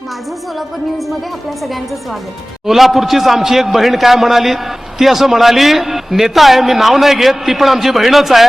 सोलापूर न्यूजमध्ये आपल्या सगळ्यांचं स्वागत. सोलापूरचीच आमची एक बहीण काय म्हणाली? ती असं म्हणाली नेता आहे मी नाव नाही घेत ती पण आमची बहीणच आहे.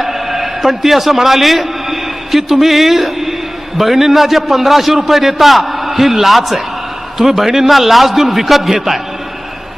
पण ती असं म्हणाली की तुम्ही बहिणींना जे पंधराशे रुपये देता ही लाच आहे. तुम्ही बहिणींना लाच देऊन विकत घेताय.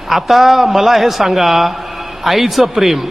आता मला हे सांगा आईचं प्रेम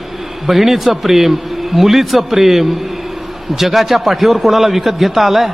बहिणीचं प्रेम मुलीचं प्रेम जगाच्या पाठीवर कोणाला विकत घेता आलंय?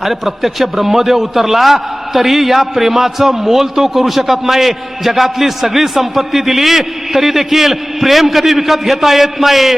अरे प्रत्यक्ष ब्रह्मदेव उतरला तरी या प्रेमाचं मोल तो करू शकत नाही. जगातली सगळी संपत्ती दिली तरी देखील प्रेम कधी विकत घेता येत नाही.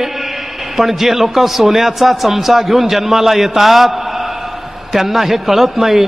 पण जे लोक सोन्याचा चमचा घेऊन जन्माला येतात त्यांना हे कळत नाही.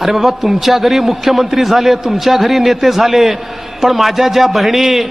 अरे बाबा तुमच्या घरी मुख्यमंत्री झाले तुमच्या घरी नेते झाले पण माझ्या ज्या बहिणी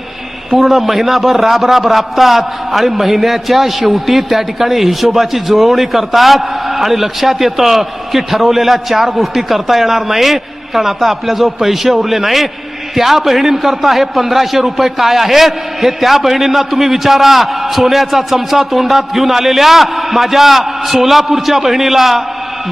पूर्ण महिनाभर राब राब राबतात आणि महिन्याच्या शेवटी त्या ठिकाणी हिशोबाची जुळवणी करतात आणि लक्षात येतं की ठरवलेल्या चार गोष्टी करता येणार नाही कारण आता आपल्याजवळ पैसे उरले नाही. त्या बहिणींकरता हे पंधराशे रुपये काय आहेत हे त्या बहिणींना तुम्ही विचारा. सोन्याचा चमचा तोंडात घेऊन आलेल्या माझ्या सोलापूरच्या बहिणीला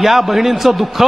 या बहिणींचं दुःख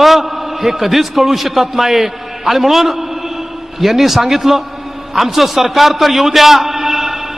हे कधीच कळू शकत नाही. आणि म्हणून यांनी सांगितलं आमचं सरकार तर येऊ द्या.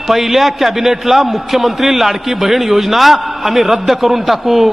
पहिल्या कॅबिनेटला मुख्यमंत्री लाडकी बहीण योजना आम्ही रद्द करून टाकू.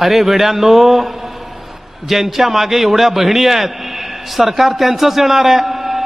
अरे वेड्यांनो ज्यांच्या मागे एवढ्या बहिणी आहेत सरकार त्यांचंच येणार आहे.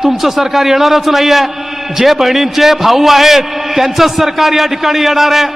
तुमचं सरकार येणारच नाही आहे जे बहिणींचे भाऊ आहेत त्यांचंच सरकार या ठिकाणी येणार आहे.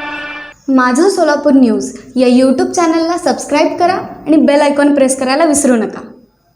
माझं सोलापूर न्यूज या यूट्यूब चॅनलला सबस्क्राईब करा आणि बेल आयकॉन प्रेस करायला विसरू नका.